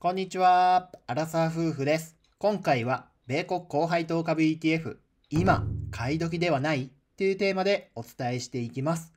こんにちは。アラサー夫婦です。今回は、米国高配当株 ETF、今、買い時ではないというテーマでお伝えしていきます。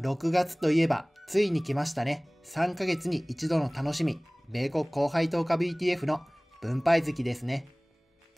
6月といえば、ついに来ましたね。3ヶ月に一度の楽しみ、米国高配当株 ETF の分配月ですね。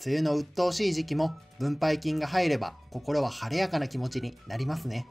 梅雨の鬱陶しい時期も分配金が入れば心は晴れやかな気持ちになりますね。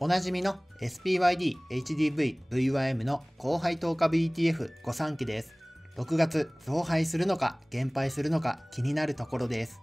おなじみの SPYD、HDV、VYM の高配当株 ETF ご3期です。6月増配するのか減配するのか気になるところです。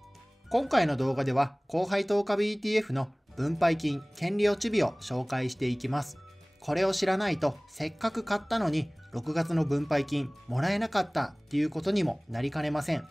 今回の動画では高配当株 ETF の分配金、権利落ち日を紹介していきます。これを知らないとせっかく買ったのに6月の分配金もらえなかったっていうことにもなりかねません。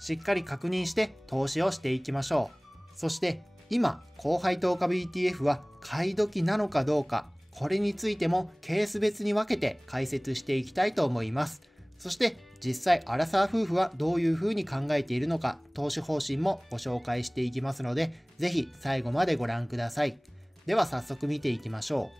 しっかり確認して投資をしていきましょう。そして今、高配当株 ETF は買い時なのかどうか、これについてもケース別に分けて解説していきたいと思います。そして実際アラサー夫婦はどういうふうに考えているのか投資方針もご紹介していきますのでぜひ最後までご覧ください。では早速見ていきましょ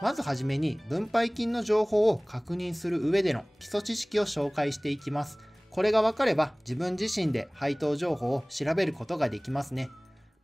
う。まずはじめに分配金の情報を確認する上での基礎知識を紹介していきます。これが分かれば自分自身で配当情報を調べることができますね。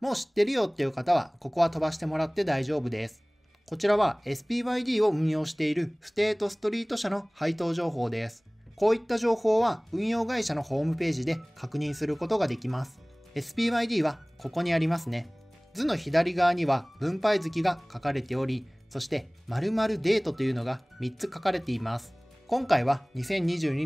もう知ってるよっていう方はここは飛ばしてもらって大丈夫です。こちらは SPYD を運用しているステートストリート社の配当情報です。こういった情報は運用会社のホームページで確認することができます。SPYD はここにありますね。図の左側には分配月が書かれており、そして〇〇デートというのが3つ書かれています。今回は2022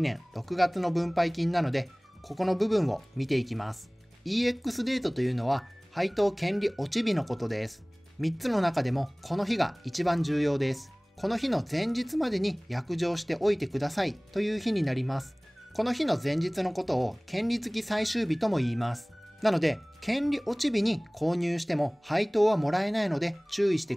年6月の分配金なので、ここの部分を見ていきます。EX デートというのは配当権利落ち日のことです。3つの中でもこの日が一番重要です。この日の前日までに約定しておいてくださいという日になります。この日の前日のことを権利付き最終日とも言います。なので、権利落ち日に購入しても配当はもらえないので注意して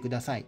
ください。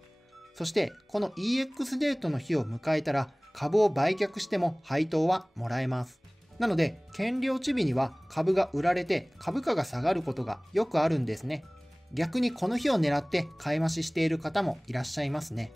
そして、この EX デートの日を迎えたら株を売却しても配当はもらえます。なので、権利落ち日には株が売られて株価が下がることがよくあるんですね。逆にこの日を狙って買い増ししている方もいらっしゃいますね。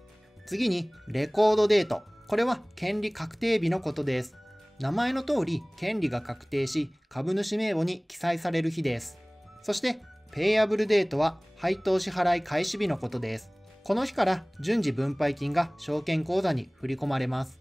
次に、レコードデート。これは権利確定日のことです。名前の通り、権利が確定し、株主名簿に記載される日です。そして、ペイアブルデートは配当支払い開始日のことです。この日から順次分配金が証券口座に振り込まれます。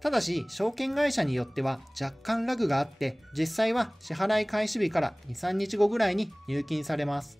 ただし、証券会社によっては若干ラグがあって、実際は支払い開始日から2、3日後ぐらいに入金されます。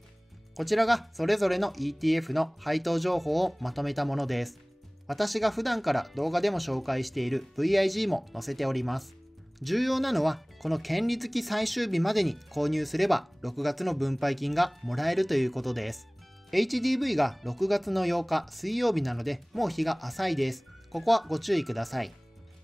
こちらがそれぞれの ETF の配当情報をまとめたものです。私が普段から動画でも紹介している VIG も載せております。重要なのは、この権利付き最終日までに購入すれば6月の分配金がもらえるということです。HDV が6月の8日水曜日なので、もう日が浅いです。ここはご注意ください。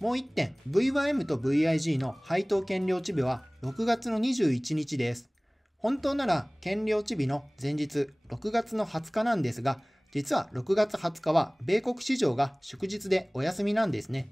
もう1点、VYM と VIG の配当権利落ち日は6月の21日です。本当なら権利落ち日の前日6月の20日なんですが、実は6月20日は米国市場が祝日でお休みなんですね。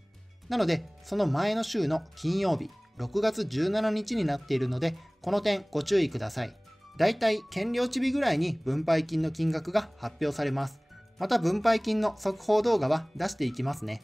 なので、その前の週の金曜日、6月17日になっているので、この点ご注意ください。だいたい権利落ち日ぐらいに分配金の金額が発表されます。また分配金の速報動画は出していきますね。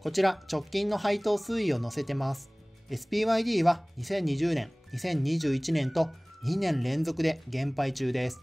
こちら直近の配当推移を載せてます。SPYD は2020年、2021年と2年連続で減配中です。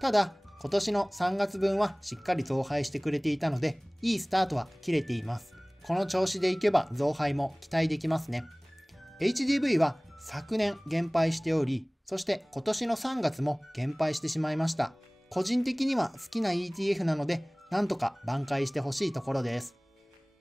ただ、今年の3月分はしっかり増配してくれていたので、いいスタートは切れています。この調子でいけば増配も期待できますね。HDV は昨年減配しており、そして今年の3月も減配してしまいました。個人的には好きな ETF なので、なんとか挽回してほしいところです。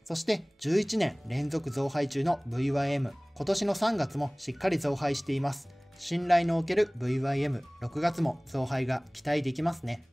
そして11年連続増配中の VYM、今年の3月もしっかり増配しています。信頼のおける VYM、6月も増配が期待できますね。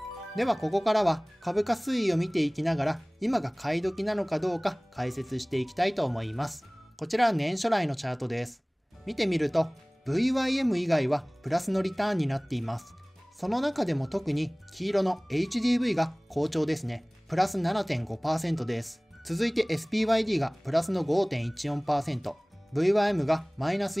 ではここからは株価推移を見ていきながら今が買い時なのかどうか解説していきたいと思います。こちらは年初来のチャートです。見てみると VYM 以外はプラスのリターンになっています。その中でも特に黄色の HDV が好調ですね。プラス7.5%です。続いて SPYD がプラスの5.14%、VYM がマイナス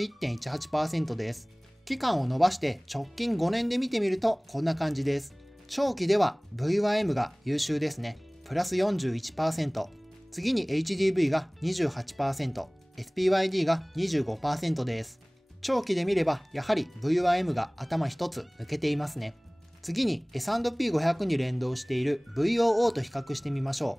1.18%です。期間を伸ばして直近5年で見てみるとこんな感じです。長期では VYM が優秀ですね。プラス41%。次に HDV が28%。SPYD が25%です。長期で見ればやはり VYM が頭一つ抜けていますね。次に S&P500 に連動している VOO と比較してみましょ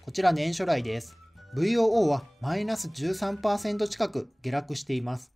う。こちら年初来です。VOO はマイナス13%近く下落しています。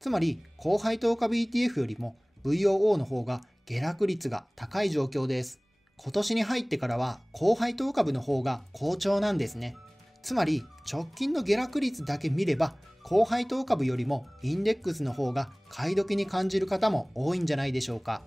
つまり、高配当株 ETF よりも VOO の方が下落率が高い状況です。今年に入ってからは高配当株の方が好調なんですね。つまり、直近の下落率だけ見れば、高配当株よりもインデックスの方が買い時に感じる方も多いんじゃないでしょうか。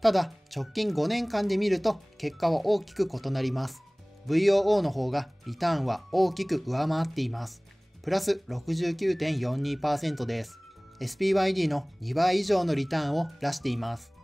ただ、直近5年間で見ると結果は大きく異なります。VOO の方がリターンは大きく上回っています。プラス69.42%です。SPYD の2倍以上のリターンを出しています。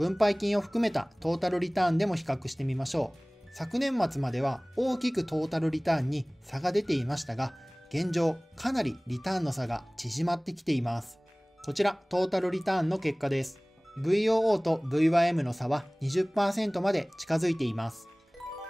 分配金を含めたトータルリターンでも比較してみましょう。昨年末までは大きくトータルリターンに差が出ていましたが、現状かなりリターンの差が縮まってきています。こちらトータルリターンの結果です。VOO と VYM の差は20%まで近づいています。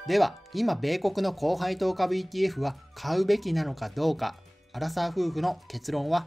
では、今、米国の高配当株 ETF は買うべきなのかどうか、アラサー夫婦の結論は、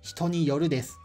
人によるです。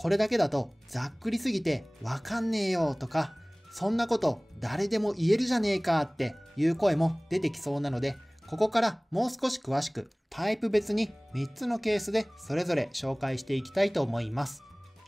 これだけだとざっくりすぎてわかんねえよとか、そんなこと誰でも言えるじゃねえかっていう声も出てきそうなので、ここからもう少し詳しくタイプ別に3つのケースでそれぞれ紹介していきたいと思います。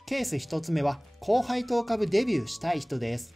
ケース1つ目は高配当株デビューしたい人です。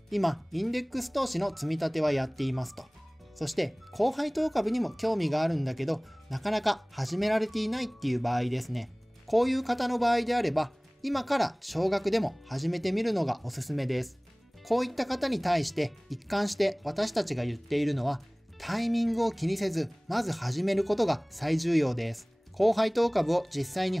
今、インデックス投資の積み立てはやっていますと。そして、高配当株にも興味があるんだけど、なかなか始められていないっていう場合ですね。こういう方の場合であれば、今から少額でも始めてみるのがおすすめです。こういった方に対して一貫して私たちが言っているのは、タイミングを気にせず、まず始めることが最重要です。高配当株を実際に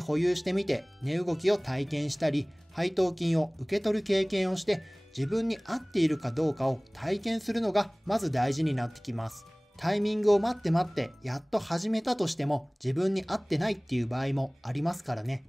保有してみて、値動きを体験したり、配当金を受け取る経験をして、自分に合っているかどうかを体験するのがまず大事になってきます。タイミングを待って待ってやっと始めたとしても自分に合ってないっていう場合もありますからね。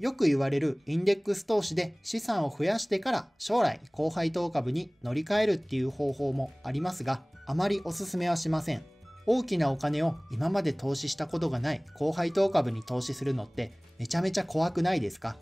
よく言われるインデックス投資で資産を増やしてから将来高配当株に乗り換えるっていう方法もありますがあまりおすすめはしません。大きなお金を今まで投資したことがない高配当株に投資するのってめちゃめちゃ怖くないですか？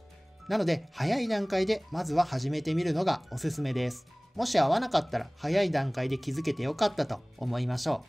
なので、早い段階でまずは始めてみるのがおすすめです。もし合わなかったら、早い段階で気づけてよかったと思いましょ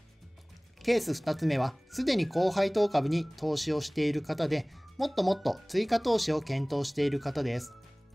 う。ケース2つ目は、すでに高配当株に投資をしている方で、もっともっと追加投資を検討している方です。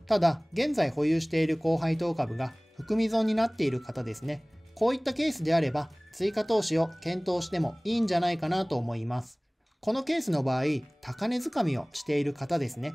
ただ、現在保有している高配当株が含み損になっている方ですね。こういったケースであれば、追加投資を検討してもいいんじゃないかなと思います。このケースの場合、高値掴みをしている方ですね。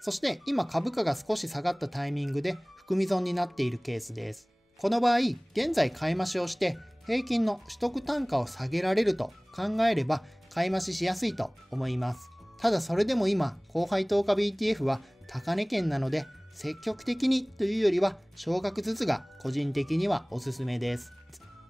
そして今株価が少し下がったタイミングで含み損になっているケースです。この場合、現在買い増しをして平均の取得単価を下げられると考えれば買い増ししやすいと思います。ただそれでも今、高配当株 ETF は高値圏なので積極的にというよりは少額ずつが個人的にはおすすめです。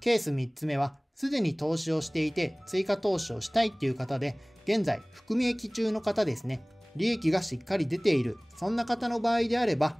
ケース3つ目は、すでに投資をしていて追加投資をしたいっていう方で、現在含み益中の方ですね。利益がしっかり出ている、そんな方の場合であれば、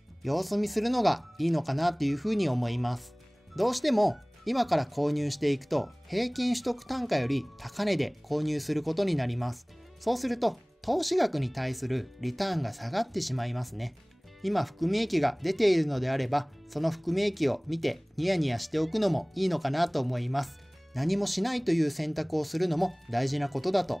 様子見するのがいいのかなというふうに思います。どうしても今から購入していくと平均取得単価より高値で購入することになります。そうすると投資額に対するリターンが下がってしまいますね。今含み益が出ているのであればその含み益を見てニヤニヤしておくのもいいのかなと思います。何もしないという選択をするのも大事なことだと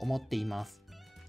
思っています。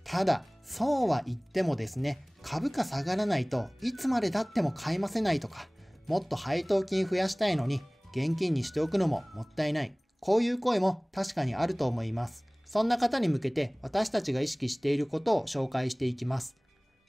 ただ、そうは言ってもですね、株価下がらないといつまで経っても買いませないとか、もっと配当金増やしたいのに現金にしておくのももったいない。こういう声も確かにあると思います。そんな方に向けて私たちが意識していることを紹介していきます。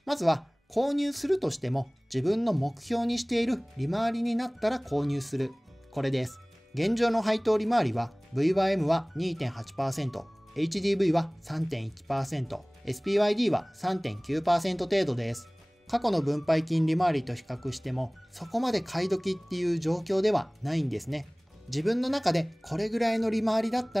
まずは購入するとしても自分の目標にしている利回りになったら購入する。これです。現状の配当利回りは VYM は2.8%、HDV は3.1%、SPYD は3.9%程度です。過去の分配金利回りと比較しても、そこまで買い時っていう状況ではないんですね。自分の中でこれぐらいの利回りだった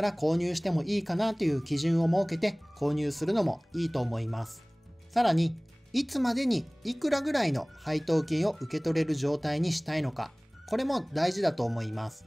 ら購入してもいいかなという基準を設けて購入するのもいいと思います。さらに、いつまでにいくらぐらいの配当金を受け取れる状態にしたいのか、これも大事だと思います。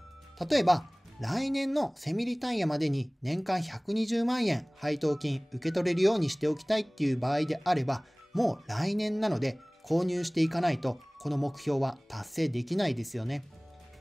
例えば、来年のセミリタイヤまでに年間120万円配当金受け取れるようにしておきたいっていう場合であれば、もう来年なので購入していかないとこの目標は達成できないですよね。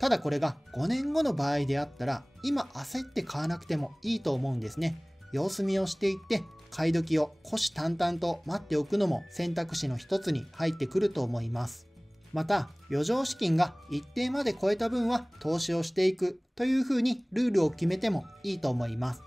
ただこれが5年後の場合であったら今焦って買わなくてもいいと思うんですね。様子見をしていって買い時を虎視眈々と待っておくのも選択肢の一つに入ってくると思います。また余剰資金が一定まで超えた分は投資をしていくというふうにルールを決めてもいいと思います。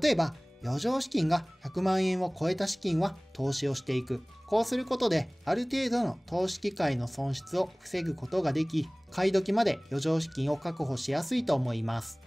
例えば余剰資金が100万円を超えた資金は投資をしていく。こうすることである程度の投資機会の損失を防ぐことができ、買い時まで余剰資金を確保しやすいと思います。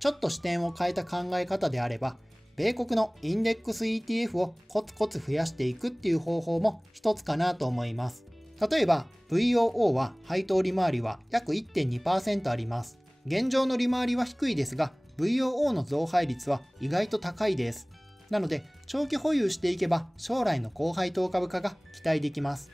ちょっと視点を変えた考え方であれば、米国のインデックス ETF をコツコツ増やしていくっていう方法も一つかなと思います。例えば VOO は配当利回りは約1.2%あります。現状の利回りは低いですが、VOO の増配率は意外と高いです。なので、長期保有していけば将来の高配当株価が期待できます。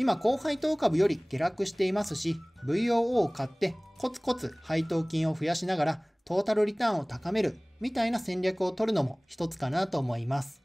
今、高配当株より下落していますし、VOO を買ってコツコツ配当金を増やしながらトータルリターンを高めるみたいな戦略を取るのも一つかなと思います。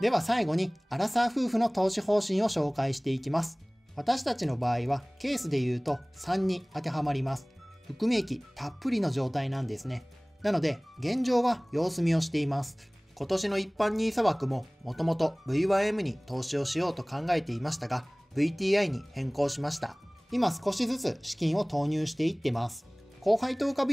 では最後に、アラサー夫婦の投資方針を紹介していきます。私たちの場合はケースで言うと3に当てはまります。含み益たっぷりの状態なんですね。なので、現状は様子見をしています。今年の一般 NISA 枠ももともと V1M に投資をしようと考えていましたが、VTI に変更しました。今少しずつ資金を投入していってます。高配当株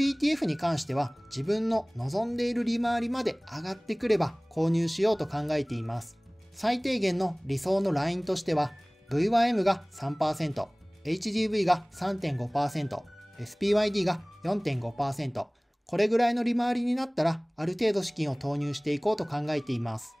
ETF に関しては自分の望んでいる利回りまで上がってくれば購入しようと考えています。最低限の理想のラインとしては V1M が3%、HDV が3.5%、SPYD が4.5%、これぐらいの利回りになったらある程度資金を投入していこうと考えています。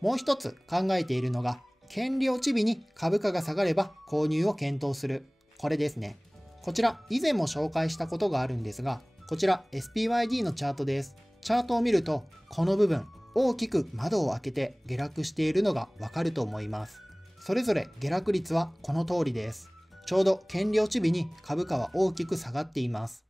もう一つ考えているのが、権利落ち日に株価が下がれば購入を検討する。これですね。こちら以前も紹介したことがあるんですが、こちら SPYD のチャートです。チャートを見ると、この部分、大きく窓を開けて下落しているのがわかると思います。それぞれ下落率はこの通りです。ちょうど権利落ち日に株価は大きく下がっています。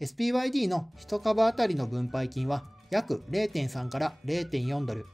SPYD の1株当たりの分配金は約0.3から0.4ドル。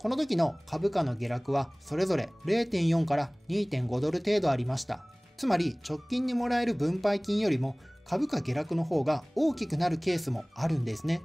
この時の株価の下落はそれぞれ0.4から2.5ドル程度ありました。つまり直近にもらえる分配金よりも株価下落の方が大きくなるケースもあるんですね。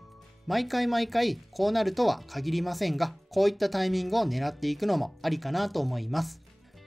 毎回毎回こうなるとは限りませんが、こういったタイミングを狙っていくのもありかなと思います。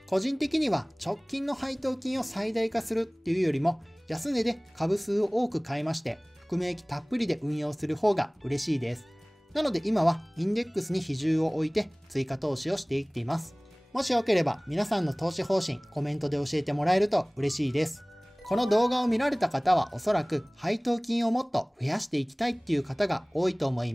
個人的には直近の配当金を最大化するっていうよりも、安値で株数を多く買いまして、含み益たっぷりで運用する方が嬉しいです。なので今はインデックスに比重を置いて追加投資をしていっています。もしよければ皆さんの投資方針コメントで教えてもらえると嬉しいです。この動画を見られた方はおそらく配当金をもっと増やしていきたいっていう方が多いと思い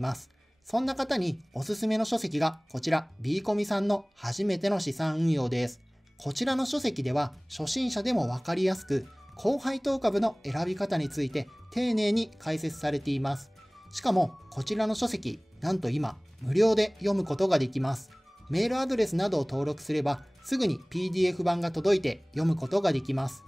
ます。そんな方におすすめの書籍がこちら B コミさんの初めての資産運用です。こちらの書籍では初心者でもわかりやすく高配当株の選び方について丁寧に解説されています。しかもこちらの書籍なんと今無料で読むことができます。メールアドレスなどを登録すればすぐに PDF 版が届いて読むことができます。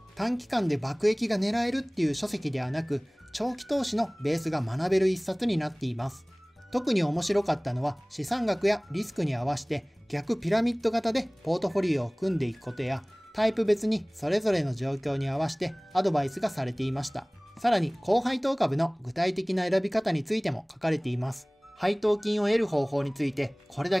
短期間で爆益が狙えるっていう書籍ではなく長期投資のベースが学べる一冊になっています。特に面白かったのは資産額やリスクに合わせて逆ピラミッド型でポートフォリオを組んでいくことやタイプ別にそれぞれの状況に合わせてアドバイスがされていました。さらに高配当株の具体的な選び方についても書かれています。配当金を得る方法について、これだ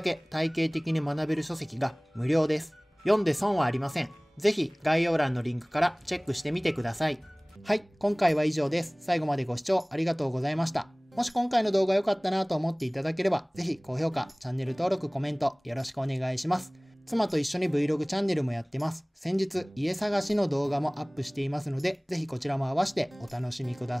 け体系的に学べる書籍が無料です。読んで損はありません。ぜひ概要欄のリンクからチェックしてみてください。はい、今回は以上です。最後までご視聴ありがとうございました。もし今回の動画良かったなと思っていただければ、ぜひ高評価、チャンネル登録、コメントよろしくお願いします。妻と一緒に Vlog チャンネルもやってます。先日、家探しの動画もアップしていますので、ぜひこちらも合わせてお楽しみくだ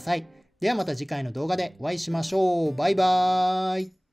さい。ではまた次回の動画でお会いしましょう。バイバーイ。